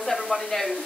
as everybody knows.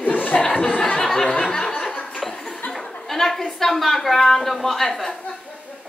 and I can stand my ground and whatever.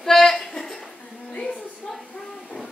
But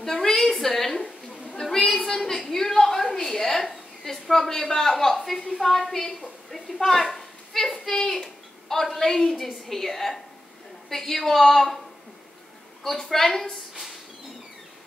the reason, the reason that you lot are here, there's probably about what, 55 people, 55, 50 odd ladies here, but you are good friends,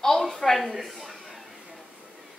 old friends,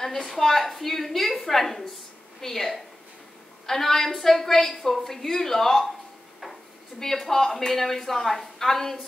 and there's quite a few new friends here. And I am so grateful for you lot to be a part of me and Owen's life. And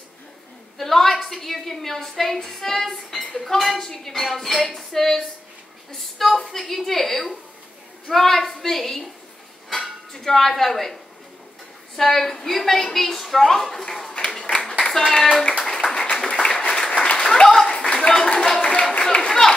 the likes that you give me on statuses, the comments you give me on statuses, the stuff that you do drives me to drive Owen. So you make me strong. So, stop, stop, stop, stop, stop, stop.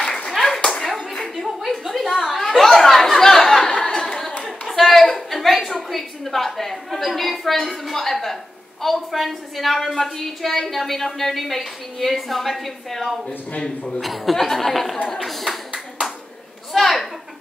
No, we can do what we've got in eye. All right, sure. So, and Rachel creeps in the back there. But new friends and whatever. Old friends as in My I mean, I've known him 18 years, so I'll make him feel old. It's painful as well. It's painful. So,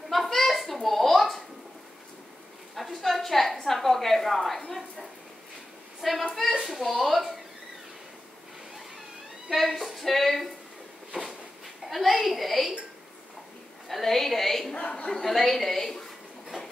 my first award, I've just got to check because I've got to get it right. So, my first award goes to a lady, a lady, a lady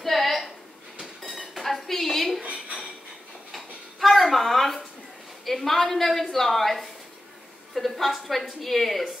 that has been paramount in mine and Owen's life for the past 20 years.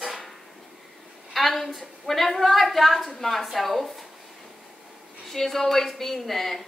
And whenever I've doubted myself, she has always been there.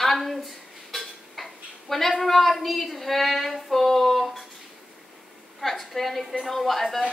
And whenever I've needed her for practically anything or whatever,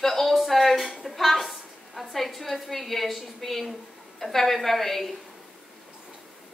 but also the past, I'd say two or three years, she's been a very, very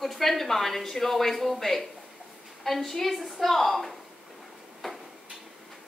good friend of mine and she'll always will be. And she is a star.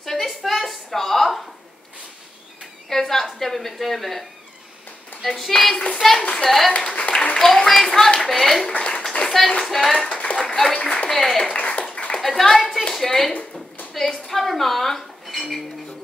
So this first star goes out to Debbie McDermott. And she is the centre, and always has been, the centre of Owen's care. A dietitian that is paramount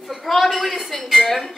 for Prader-Willi syndrome,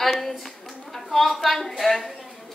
and I can't thank her.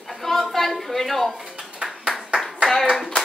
I can't thank her enough. So,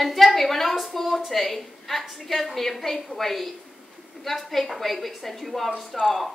and Debbie, when I was 40, actually gave me a paperweight, a glass paperweight, which said, you are a star.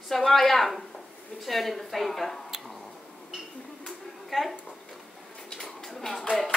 So I am returning the favour. Okay? These bits.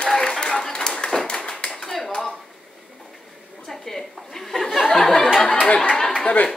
So, you know what? Take it. Wait, Debbie.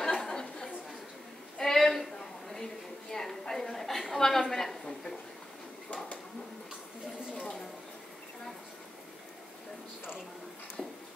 Um, yeah. Oh, hang on a minute.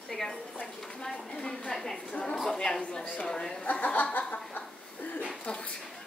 There you go. Thank you. I've got the angle, sorry.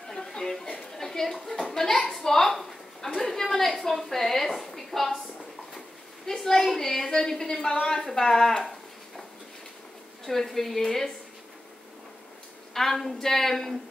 Thank you. Thank you. My next one, I'm going to do my next one first because this lady has only been in my life about two or three years and um,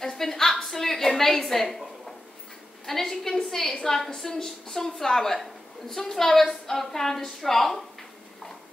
has been absolutely amazing. And as you can see, it's like a sun sunflower. And sunflowers are kind of strong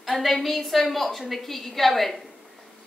and they mean so much and they keep you going.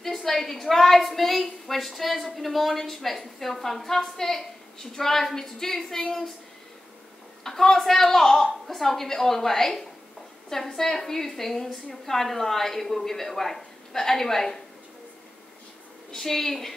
This lady drives me. When she turns up in the morning, she makes me feel fantastic. She drives me to do things. I can't say a lot because I'll give it all away. So if I say a few things, you'll kind of like, it will give it away. But anyway, she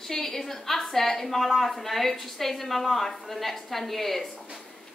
she is an asset in my life and I hope she stays in my life for the next 10 years.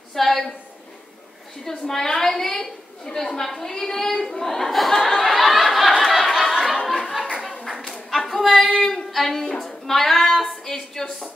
So, she does my ironing, she does my cleaning. I come home and my ass is just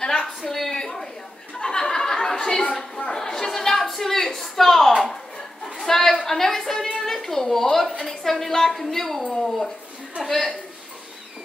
an absolute, she's, she's an absolute star. So, I know it's only a little award and it's only like a new award, but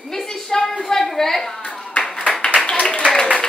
Mrs. Sharon Gregory. Thank you.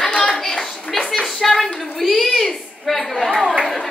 Hang on, it's Mrs. Sharon Louise Gregory.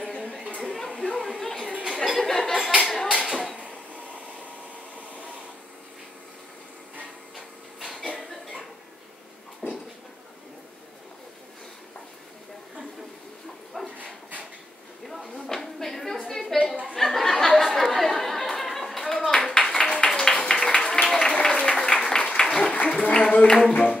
I have her number?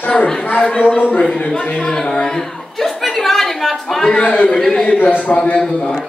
Sharon, can I have your number if you cleaning and ironing? Just bring your ironing round to I'll my bring it over, give me the address by the end of the night.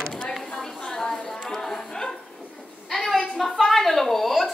Anyway, it's my final award.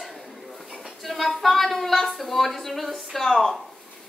So my final last award is another star.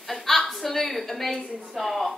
An absolute amazing star.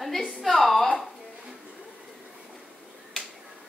And this star,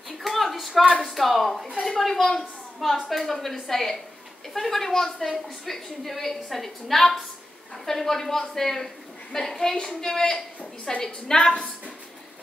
you can't describe a star. If anybody wants, well I suppose I'm going to say it. If anybody wants their prescription, do it, you send it to NABS. If anybody wants their medication, do it, you send it to NABS.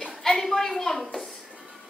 If anybody wants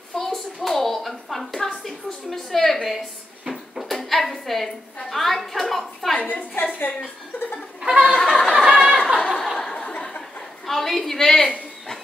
full support and fantastic customer service and everything, I cannot thank. I'll leave you there.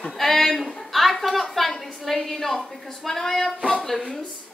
Um, I cannot thank this lady enough because when I have problems,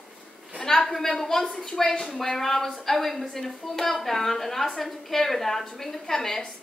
and I can remember one situation where I was, Owen was in a full meltdown and I sent a carer down to ring the chemist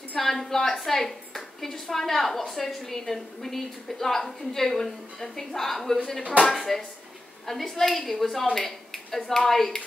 to kind of like say, can you just find out what sertraline and we need to, like we can do and, and things like that. We was in a crisis and this lady was on it as like,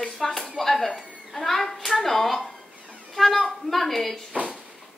as fast as whatever. And I cannot, cannot manage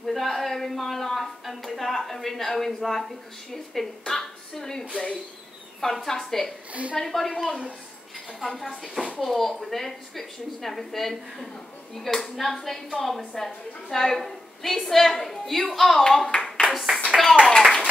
without her in my life and without her in Owen's life because she has been absolutely fantastic. And if anybody wants a fantastic support with their prescriptions and everything, you go to Nabs Lane Pharmacy. So, Lisa, you are the star.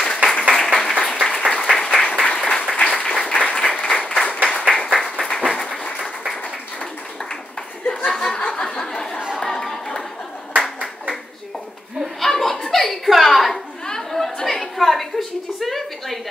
I want to make you cry. I want to make you cry because you deserve it, lady.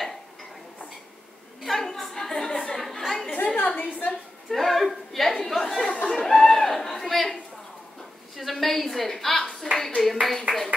Thanks. Thanks. Turn on, Lisa. No. Yeah, you got to. Come here. She's amazing. Absolutely amazing.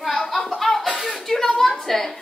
Right, I'll, I'll, I'll, do, do you not want it?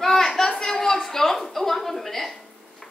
Right, that's the awards done. Oh, hang on a minute.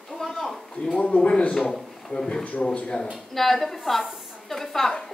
Oh, hang on. Do you want the winners up for a picture all together? No, they'll be fab. They'll be. Um,